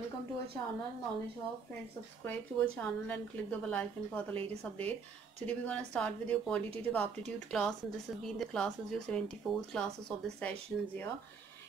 welcome to our channel. Knowledge hub friends subscribe to our channel and click the bell icon for the latest update. Today we're going to start with your quantitative aptitude class and this has been the classes your 74th classes of the sessions here.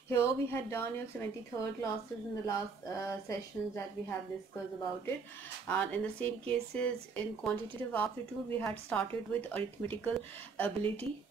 Here we had done your 73rd classes in the last uh, sessions that we have discussed about it. And in the same cases in quantitative aptitude we had started with arithmetical ability.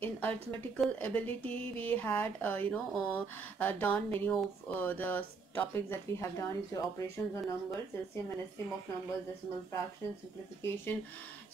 In arithmetical ability we had uh, you know uh, uh, done many of uh, the topics that we have done is your operations on numbers LCM and SCM of numbers decimal fractions simplification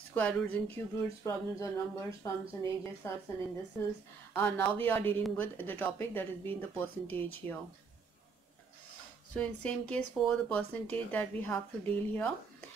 square roots and cube roots problems on numbers sums and ages surds and indices and uh, now we are dealing with the topic that has been the percentage here. So in same case for the percentage that we have to deal here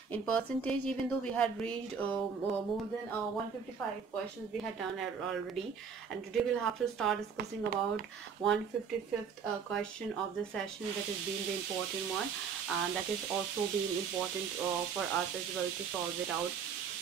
in percentage even though we had reached uh, more than uh, 155 questions we had done already. And today we'll have to start discussing about 155th uh, question of the session that has been the important one. And that is also being important uh, for us as well to solve it out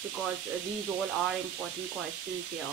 because uh, these all are important questions here.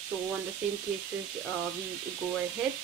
So on the same cases uh, we go ahead.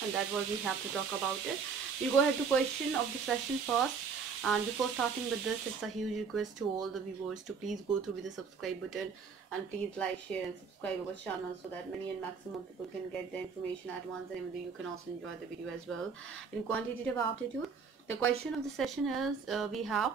And that's what we have to talk about it. We go ahead to question of the session first and before starting with this it's a huge request to all the viewers to please go through with the subscribe button and please like share and subscribe our channel so that many and maximum people can get the information at once and you can also enjoy the video as well. In quantitative aptitude the question of the session is uh, we have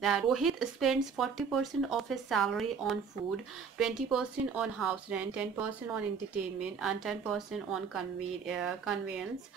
that Rohit spends 40% of his salary on food, 20% on house rent, 10% on entertainment, and 10% on convey, uh, conveyance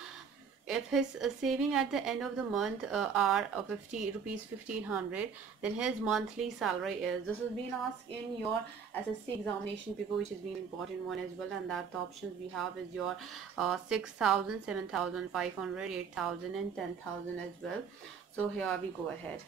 if his uh, saving at the end of the month uh, are uh, 50 rupees 1500 then his monthly salary is this has been asked in your ssc examination paper which has been important one as well and that the options we have is your uh, 6000 7500 8000 and 10000 as well. So here we go ahead.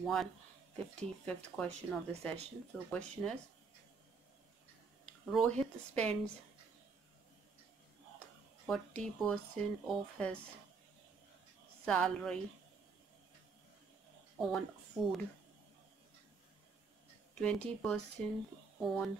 155th question of the session. So question is rohit spends 40% of his salary on food 20% on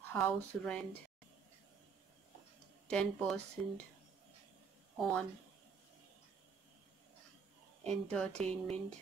house rent 10% on entertainment.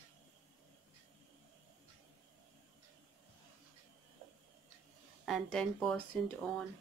And 10% on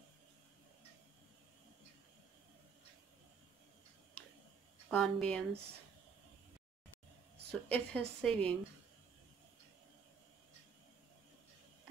conveyance so if his saving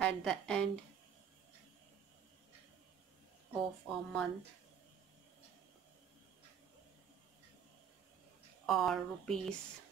at the end of a month are rupees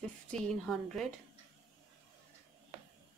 1500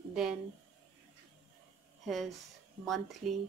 then his monthly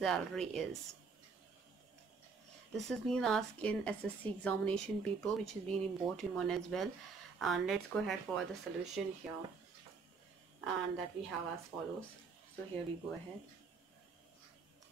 salary is this has been asked in SSC examination paper which has been important one as well. And let's go ahead for the solution here. And that we have as follows. So here we go ahead.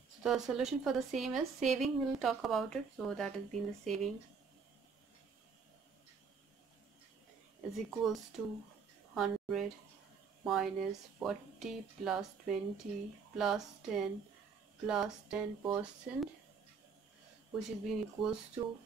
So the solution for the same is saving. We'll talk about it. So that has been the saving. Is equals to 100 minus 40 plus 20 plus 10 plus 10 percent which is being equals to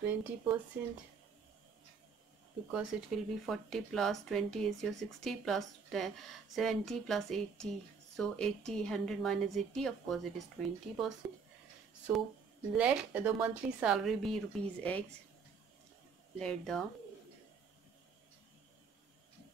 20 percent because it will be 40 plus 20 is your 60 plus 10, 70 plus 80 so 80 100 minus 80 of course it is 20 percent. So let the monthly salary be rupees x. Let the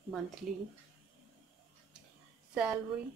monthly salary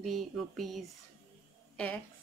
be rupees x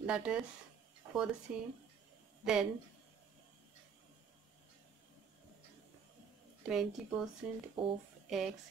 that is for the same then 20% of x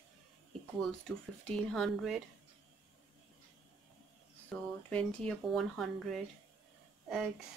equals to 1500 so 20 upon 100 x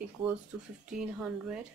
equals to 1500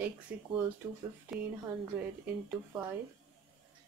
x equals to 1500 into 5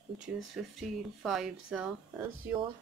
which is 15 fives. Uh, as your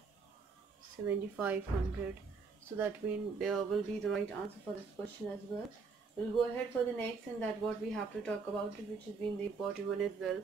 7500 so that mean there uh, will be the right answer for this question as well. We'll go ahead for the next and that what we have to talk about it which has been the important one as well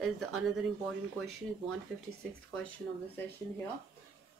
is the another important question is 156th question of the session here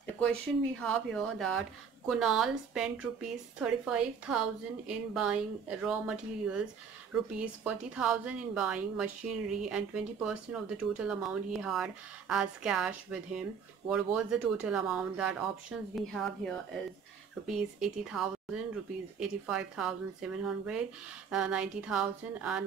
the question we have here that Kunal spent rupees 35,000 in buying raw materials, rupees 40,000 in buying machinery and 20% of the total amount he had as cash with him. What was the total amount? That options we have here is rupees 80,000, rupees 85,700, uh, 90,000 and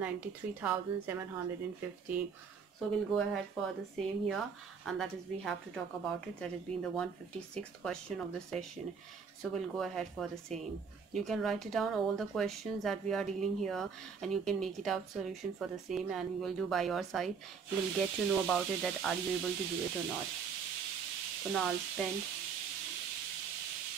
93,750 so we'll go ahead for the same here. And that is we have to talk about it. That has been the 156th question of the session. So we'll go ahead for the same. You can write it down all the questions that we are dealing here and you can make it out solution for the same and you will do by your side. You will get to know about it that are you able to do it or not. So now I'll spend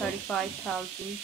35,000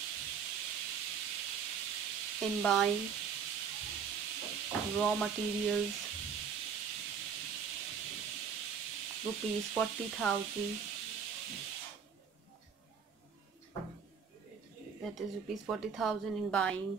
in buying raw materials rupees 40,000 that is rupees 40,000 in buying.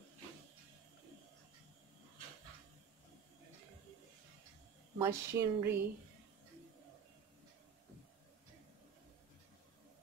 Machinery.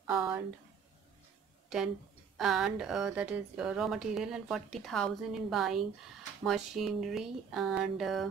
And 10 and uh, that is uh, raw material and 40,000 in buying machinery and uh,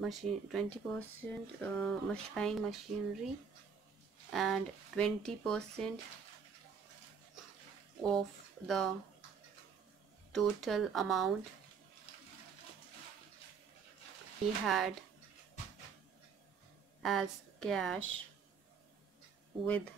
machine 20 percent uh, buying machinery and 20 percent of the total amount he had as cash with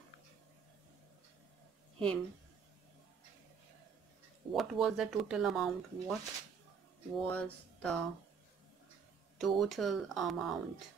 him. What was the total amount? What was the total amount.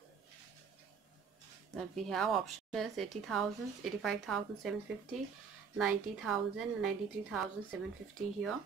That we have option is 80,000 85,750 90,000 93,750 here.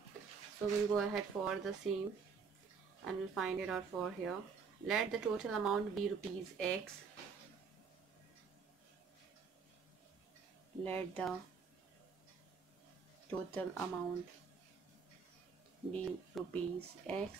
So we'll go ahead for the same and we'll find it out for here. Let the total amount be rupees x. Let the total amount be rupees x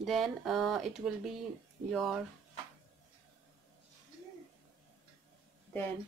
then uh, it will be your then.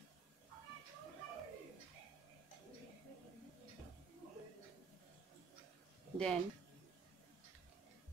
Then.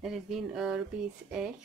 There has been uh, rupees x.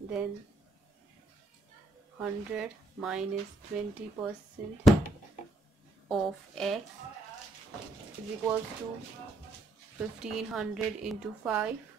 Then 100 minus 20 percent of x is equals to 1500 into 5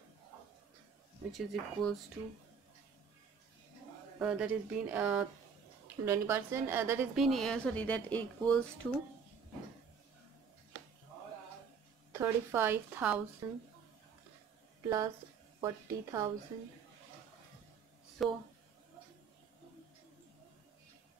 which is equals to uh, that has been uh, 20 percent uh, that has been uh, sorry that equals to 35,000 plus 40,000 so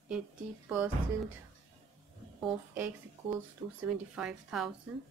80 percent of x equals to 75,000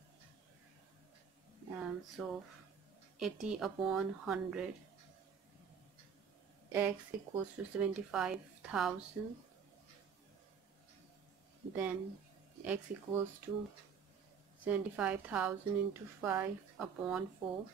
and so 80 upon 100 x equals to 75,000 then x equals to 75,000 into 5 upon 4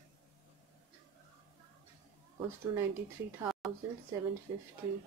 equals to 93,750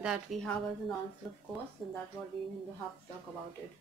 that we have as an answer of course and that's what we have to talk about it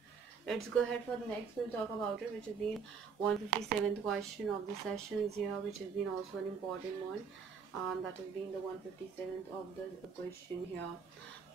let's go ahead for the next. We'll talk about it which has been 157th question of the sessions here which has been also an important one. Um, that has been the 157th of the question here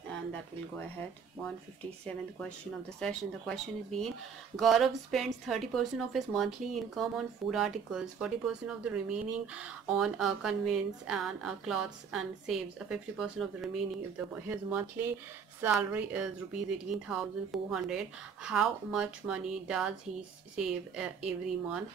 and that will go ahead. 157th question of the session. The question is being Gaurav spends 30% of his monthly income on food articles 40% of the remaining on uh, conveyance and uh, clothes and saves 50% of the remaining if the, his monthly salary is rupees 18400 how much money does he save uh, every month?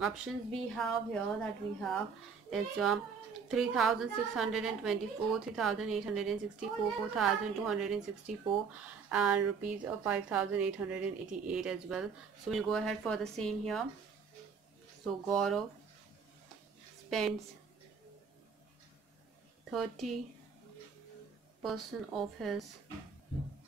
Options we have here that we have is um, 3624 3864 4264 and rupees uh, of 5888 as well. So we'll go ahead for the same here. So Gaurav spends 30 percent of his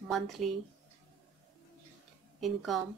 monthly income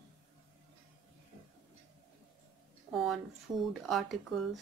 on food articles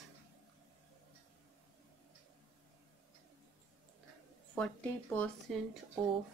40% of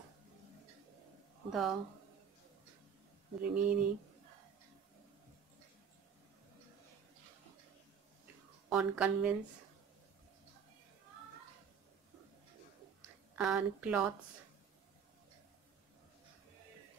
the remaining on conveyance and cloths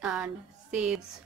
and saves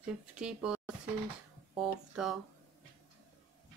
fifty percent of the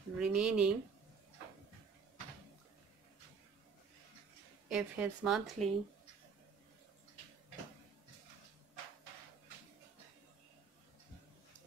remaining. If his monthly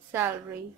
salary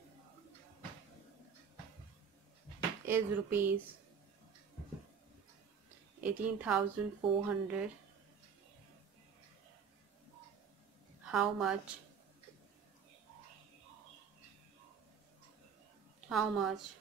is rupees 18400 how much? How much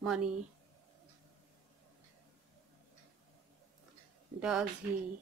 money. Does he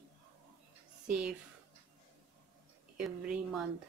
save every month?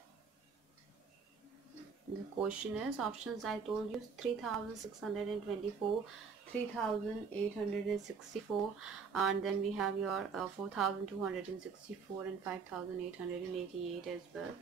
The question is options i told you 3624 3864 and then we have your uh, 4264 and 5888 as well.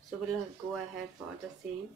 So we'll go ahead for the same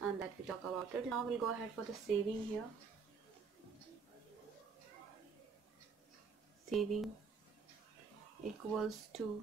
and that we talk about it. Now we'll go ahead for the saving here saving equals to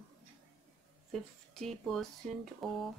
50 percent of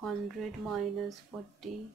100 minus 40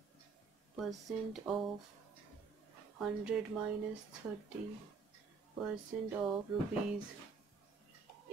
percent of 100 minus 30 percent of rupees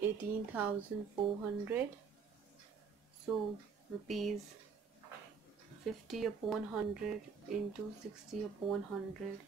18400 so rupees 50 upon 100 into 60 upon 100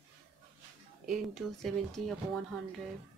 into 70 upon 100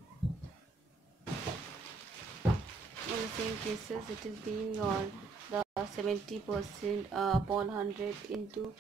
in the same cases it is being on the 70 percent uh, upon 100 into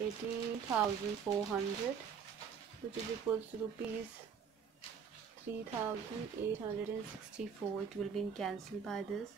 18400 which is equals to rupees 3864 it will be cancelled by this.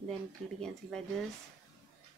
Then it will be cancelled by this.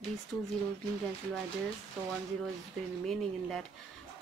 These two zeros being cancelled by this. So one zero is remaining in that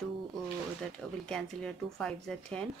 two uh, that will cancel here two fives are 10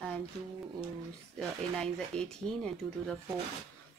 and two uh, uh, nines are 18 and two to the 4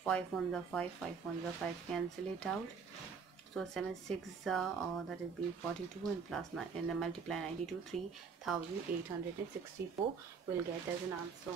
5 ones are 5 5 ones are 5 cancel it out. So 7 6 uh, uh, that is being 42 and plus 9 and then multiply 92 3864 will get as an answer.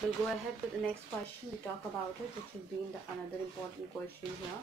We'll go ahead with the next question. We talk about it. Which has been the, another important question here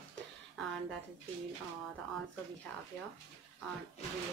and that has been uh, the answer we have here and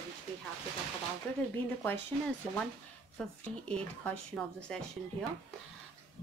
which we have to talk about it. Has been the question is 158 question of the session here.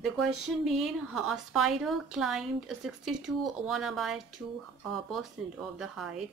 The question being a spider climbed 62 1 by 2 uh, percent of the height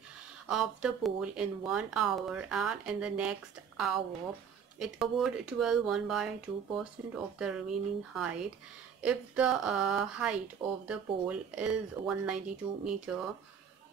of the pole in one hour and in the next hour it covered 12 1 by 2 percent of the remaining height. If the uh, height of the pole is 192 meter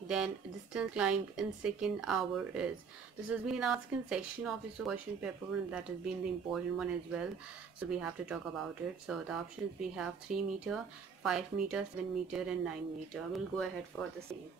then distance climbed in second hour is. This has been asked in section of officer question paper and that has been the important one as well. So we have to talk about it. So the options we have 3 meter 5 meter 7 meter and 9 meter. We'll go ahead for the same.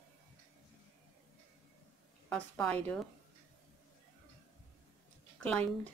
A spider climbed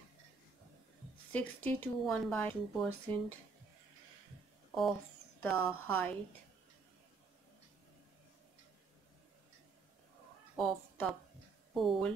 62 1 by 2 percent of the height of the pole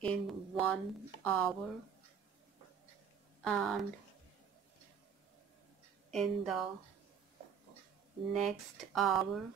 in one hour and in the next hour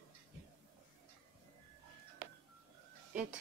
it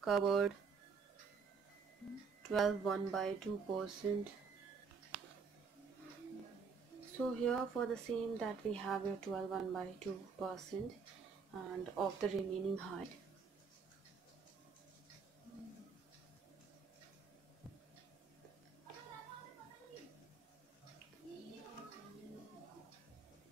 covered 12 1 by 2 percent. So here for the same that we have your 12 1 by 2 percent and of the remaining height.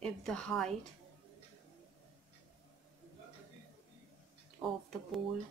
If the height of the pole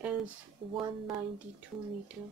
is 192 meter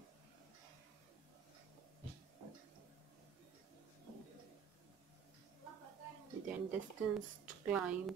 then distance climbed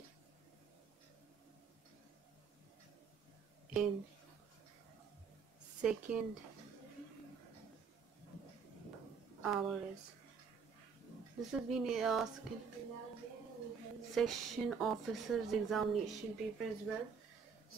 in second hours. this has been asked section officers examination paper as well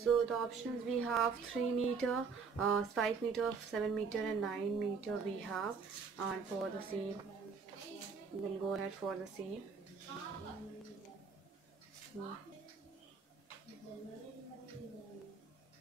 so the options we have 3 meter uh, 5 meter 7 meter and 9 meter we have and for the same we'll go ahead for the same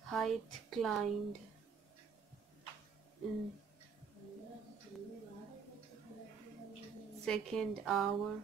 height climbed in second hour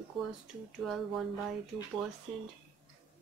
equals to 12 1 by 2 percent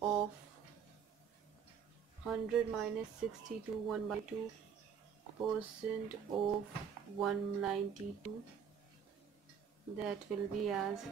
of 100 minus 62 1 by 2 percent of 192 that will be as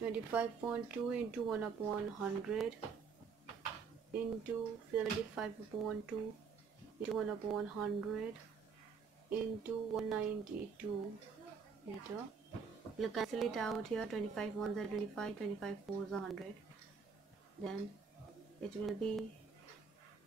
25.2 into 1 upon 100 into 75 upon 2 into 1 upon 100 into 192 meter. We'll cancel it out here. 25 ones are 25 25 fours are 100 then it will be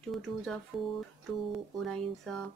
2 twos are 4 2 nines are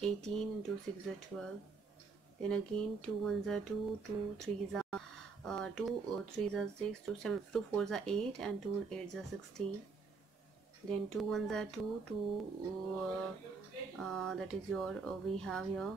18 into 6 are 12 then again 2 ones are 2 2 threes are uh, 2 uh, threes are 6 2 7 2 fours are 8 and 2 eights are 16 then 2 ones are 2 2 uh, uh, that is your uh, we have here.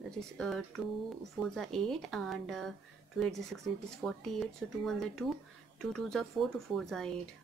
That is uh, 2 fours are 8 and uh, 2 eights are 16 it is 48 so 2 ones are 2 2 twos are 4 2 fours are 8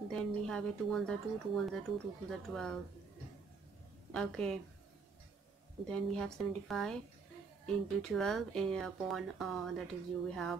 then we have a 2 ones are 2 2 ones are 2 2 twos are 12 okay. Then we have 75 into 12 uh, upon uh, that is you we have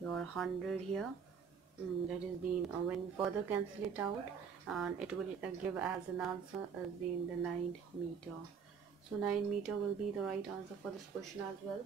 your 100 here. Mm, that is being uh, when further cancel it out and it will uh, give as an answer as being the 9 meter. So 9 meter will be the right answer for this question as well.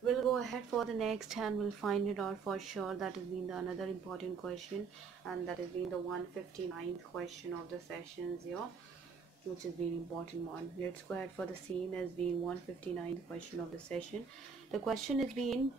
We'll go ahead for the next and we'll find it out for sure. That has been the another important question and that has been the 159th question of the sessions here which is very important one let's go ahead for the same as being 159th question of the session. The question is being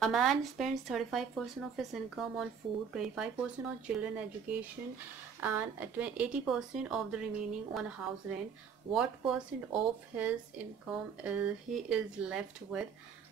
a man spends 35% of his income on food 25% on children education and 80% of the remaining on house rent. What percent of his income is he is left with?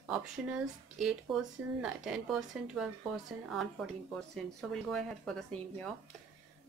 Option is 8% 10% 12% and 14% so we'll go ahead for the same here.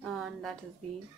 And that has been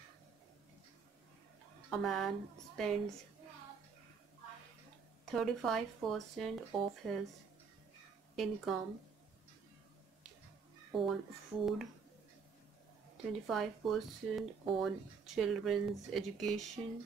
a man spends 35% of his income on food 25% on children's education.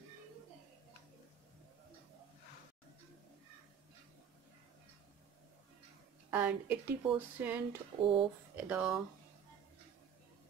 And 80% of the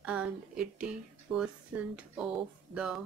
and 80% of the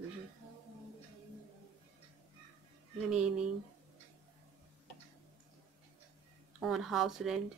Mm-hmm. remaining on house rent.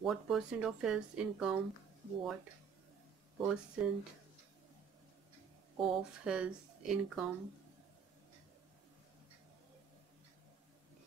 What percent of his income? What percent of his income?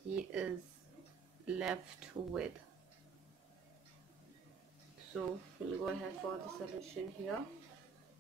He is left with so we'll go ahead for the solution here.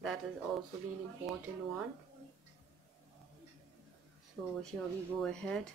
That is also an important one. So here we go ahead.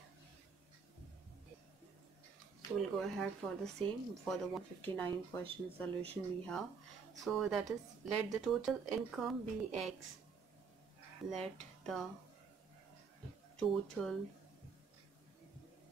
So we'll go ahead for the same for the 159 question solution we have. So that is let the total income be x. Let the total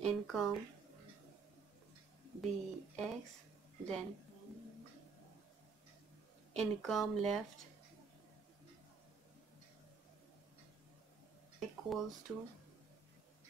income be x then income left equals to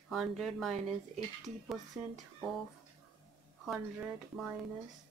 100 minus 80 percent of 100 minus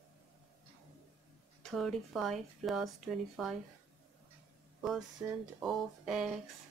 35 plus 25 percent of x.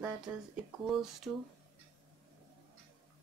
That is equals to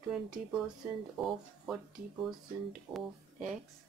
20 percent of 40 percent of x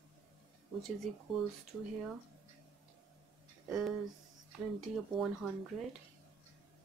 which is equals to here is 20 upon 100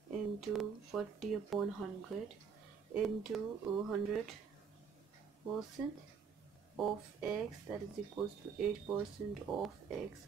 into 40 upon 100 into 100 percent of x that is equals to 8 percent of x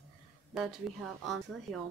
that we have answer here.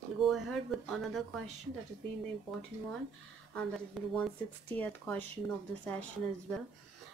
We'll go ahead with another question that has been the important one and that is the 160th question of the session as well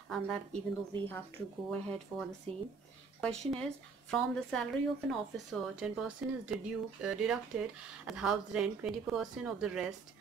and that even though we have to go ahead for the same question is from the salary of an officer 10% is dedu uh, deducted as house rent 20% of the rest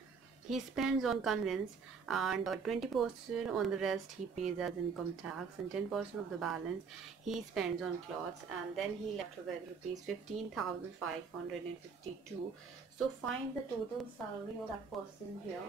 he spends on conveyance and 20% on the rest he pays as income tax and 10% of the balance he spends on clothes and then he left with rupees 15,552 so find the total salary of that person here.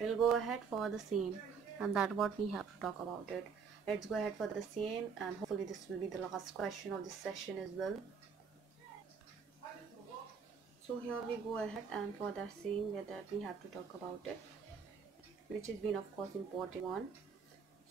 We'll go ahead for the same and that what we have to talk about it let's go ahead for the same and hopefully this will be the last question of this session as well. So here we go ahead and for that same that we have to talk about it which has been of course important one.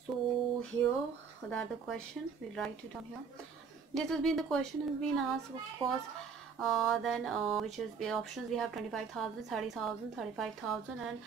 So here that the question we write it down here. This has been the question has been asked of course uh, then uh, which is the options we have 25,000 30,000 35,000 and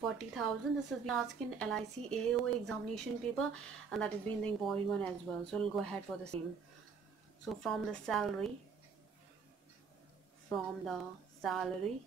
40,000 this has been asked in LIC AO examination paper and that has been the important one as well. So we'll go ahead for the same. So from the salary from the salary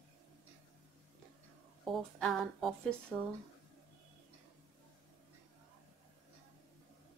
of an officer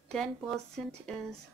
10% is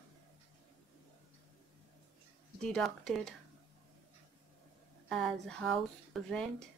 deducted as house rent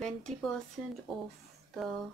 20% of the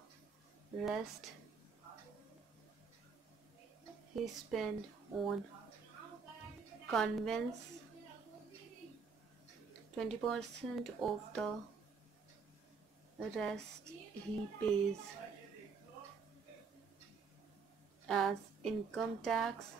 rest he spent on conveyance 20% of the rest he pays as income tax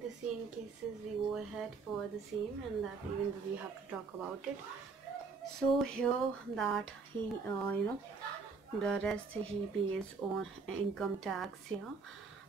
the same cases we go ahead for the same and that even we have to talk about it. So here that he uh, you know the rest he pays on income tax here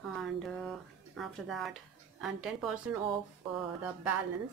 and uh, after that and 10% of uh, the balance.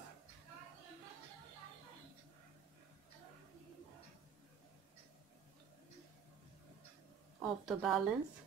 Of the balance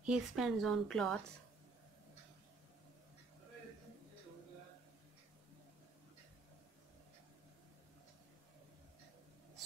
he spends on clothes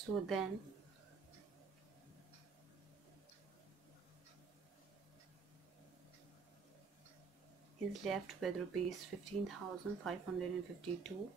so then is left with rupees 15,552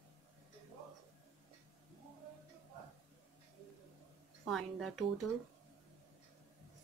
find the total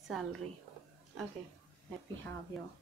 salary. Okay that we have here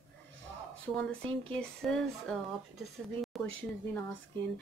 so on the same cases uh, this has been question has been asked in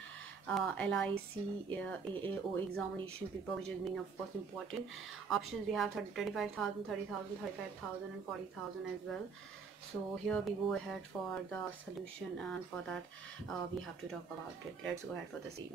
uh, LIC uh, AAO examination paper which has been of course important. Options we have 30, 35,000 30,000 35,000 and 40,000 as well. So here we go ahead for the solution and for that uh, we have to talk about it. Let's go ahead for the same.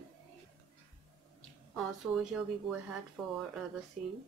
Uh, so here we go ahead for uh, the same.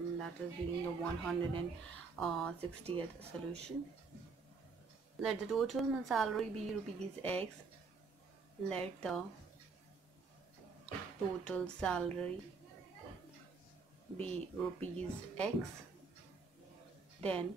Mm, that is being the 160th uh, solution let the total salary be rupees x. Let the total salary be rupees x. Then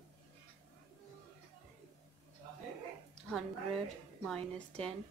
100 minus 10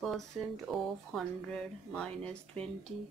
percent of 100 minus 20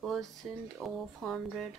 percent of 100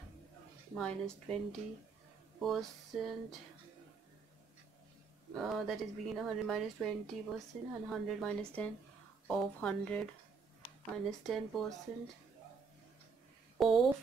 minus 20 percent uh, that is being 100 minus 20 percent and 100 minus 10 of 100 minus 10 percent of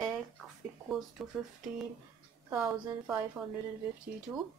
x equals to 15,552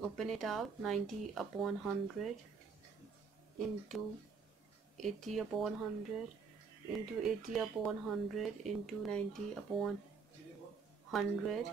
open it out 90 upon 100 into 80 upon 100 into 80 upon 100 into 90 upon 100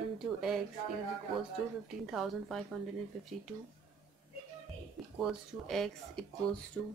into x is equals to 15,552 equals to x equals to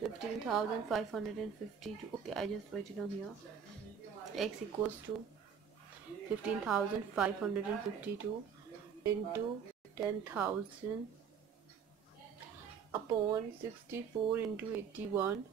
15,552 okay I just write it down here. X equals to 15,552 into 10,000 upon 64 into 81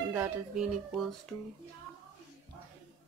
and that has been equals to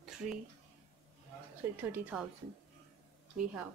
3 so 30,000 we have.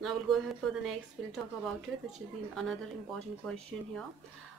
Now we'll go ahead for the next we'll talk about it which has been another important question here.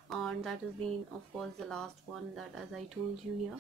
And that has been of course the last one that as I told you here.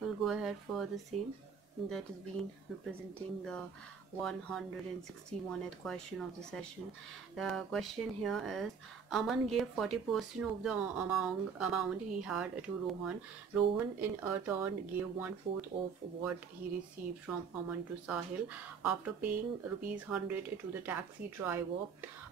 We'll go ahead for the same that has been representing the 161th question of the session. The question here is Aman gave 40% of the amount amount he had to Rohan. Rohan in turn gave one fourth of what he received from Aman to Sahil. After paying rupees 100 to the taxi driver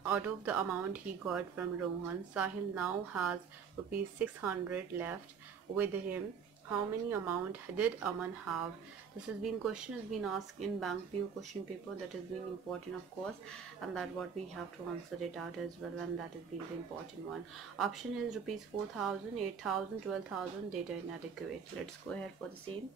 out of the amount he got from Rohan Sahil now has rupees 600 left. With him how many amount did Aman have this has been question has been asked in bank view question paper. That has been important of course and that what we have to answer it out as well and that has been the important one. Option is rupees 4000 8000 12000 data inadequate. Let's go ahead for the same.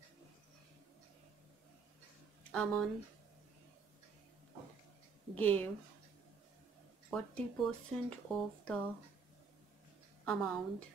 Aman gave 40% of the amount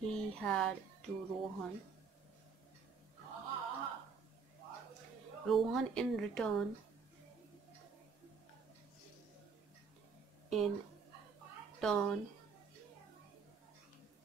he had to Rohan Rohan in return. In turn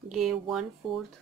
gave one fourth.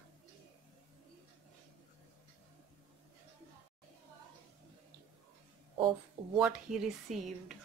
Of what he received.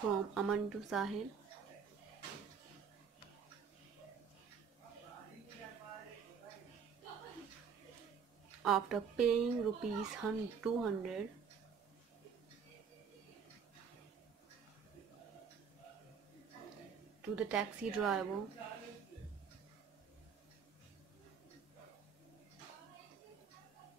From Aman to Sahil after paying rupees 200 to the taxi driver.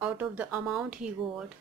Out of the amount he got.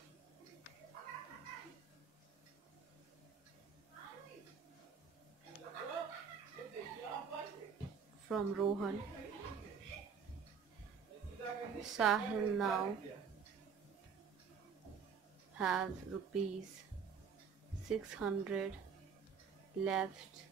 From Rohan Sahil now has rupees 600 left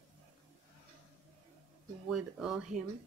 with him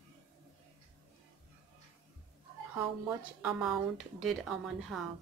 how much amount did Aman have?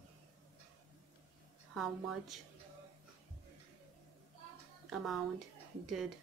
How much amount did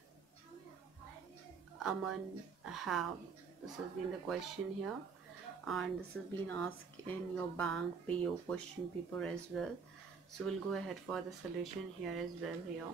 Aman have? This has been the question here and this has been asked in your bank PO question paper as well. So we'll go ahead for the solution here as well here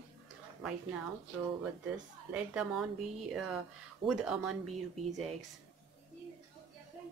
right now. So with this let the amount be uh, would amount be rupees x?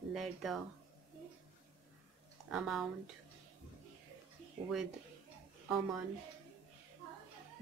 Let the amount with amount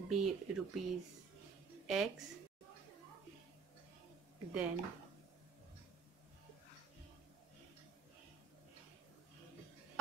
be rupees x then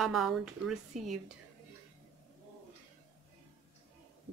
amount received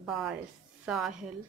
by Sahil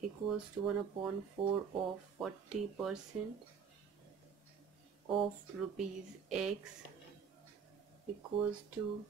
equals to 1 upon 4 of 40 percent of rupees x equals to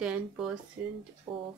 10 percent of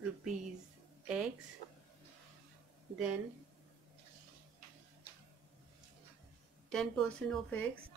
rupees x. Then 10 percent of x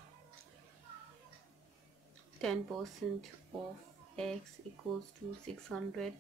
10% of x equals to 600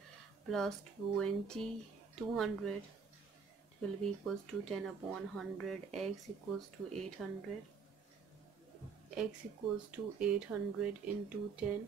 plus 20 200 will be equals to 10 upon 100 x equals to 800 x equals to 800 into 10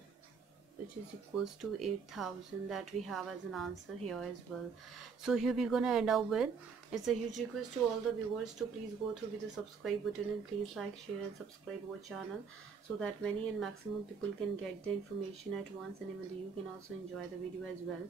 which is equals to 8000 that we have as an answer here as well. So here we're gonna end up with it's a huge request to all the viewers to please go through with the subscribe button and please like share and subscribe our channel so that many and maximum people can get the information at once and even you can also enjoy the video as well.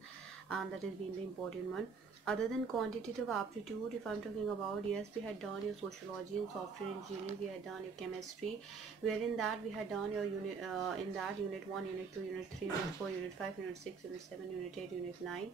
And that has been the important one other than quantitative aptitude if i'm talking about yes we had done your sociology and software engineering we had done your chemistry. Wherein that we had done your unit uh, in that unit 1 unit 2 unit 3 unit 4 unit 5 unit 6 unit 7 unit 8 unit 9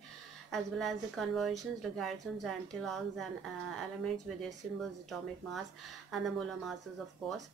as well as the conversions logarithms antilogs and uh, elements with their symbols atomic mass and the molar masses of course.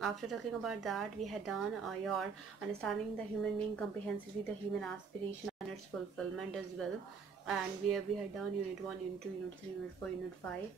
After talking about that we had done uh, your understanding the human being comprehensively the human aspiration and its fulfillment as well and we have, we had done unit 1 unit 2 unit 3 unit 4 unit 5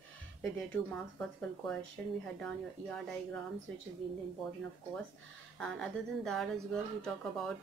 with their two marks possible question. We had done your er diagrams which has been important of course. And other than that as well we talk about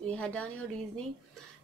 we had done your reasoning.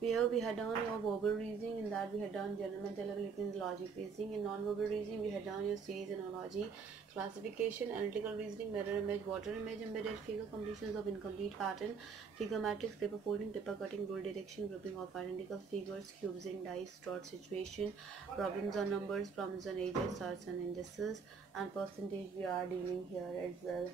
Here we had done your verbal reasoning in that we had done general mental ability in logic reasoning. In non-verbal reasoning we had done your series analogy classification analytical reasoning mirror image water image embedded figure completions of incomplete pattern figure matrix paper folding paper cutting rule detection grouping of identical figures cubes and dice dot situation problems on numbers problems on ages charts and indices and percentage we are dealing here as well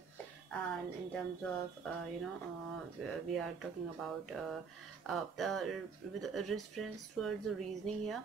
and in terms of uh, you know uh, we are talking about uh, uh the with reference towards the reasoning here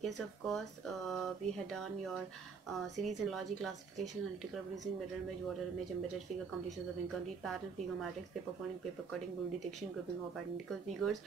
yes of course uh, we had done your uh, series and logic classification analytical reasoning mirror image water image embedded figure completions of incomplete pattern figure matrix paper folding paper cutting rule detection grouping of identical figures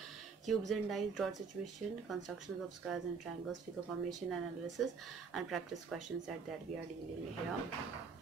cubes and dice dot situation constructions of squares and triangles figure formation analysis and practice questions that that we are dealing with here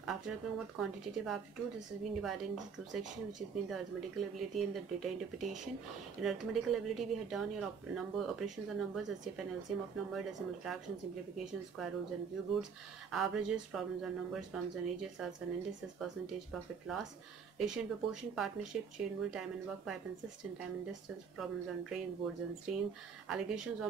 after talking about quantitative aptitude, this has been divided into two sections, which has been the arithmetical ability and the data interpretation. In arithmetical ability, we had done your op number operations on numbers, SCF and LCM of number, decimal fractions, simplification, square roots and cube roots, averages, problems on numbers, problems on ages, sales and indices, percentage, profit, loss, ratio proportion, partnership, chain rule, time and work, pipe and cistern, time and distance, problems on trains, boats and streams, alligations or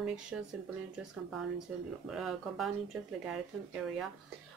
mixtures, simple interest, compound interest, uh, compound interest, logarithm, area,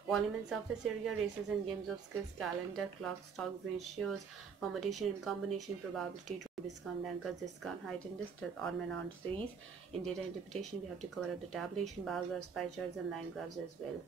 volume and surface area, races and games of skills, calendar, clock, stocks, ratios, permutation and combination, probability, discount, anchors, discount, height and distance, on and on series. In data interpretation, we have to cover up the tabulation, bar graphs, pie charts and line graphs as well.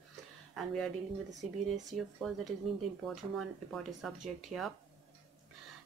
And we are dealing with the CBNSC of course, that has been the important one, important subject here.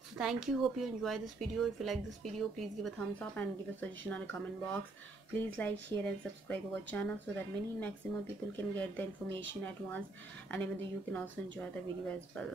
So thank you hope you enjoy this video. If you like this video please give a thumbs up and give a suggestion on the comment box. Please like share and subscribe our channel so that many maximum people can get the information at once and even though you can also enjoy the video as well.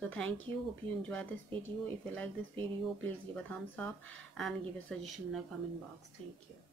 So thank you hope you enjoyed this video. If you like this video please give a thumbs up and give a suggestion in the comment box. Thank you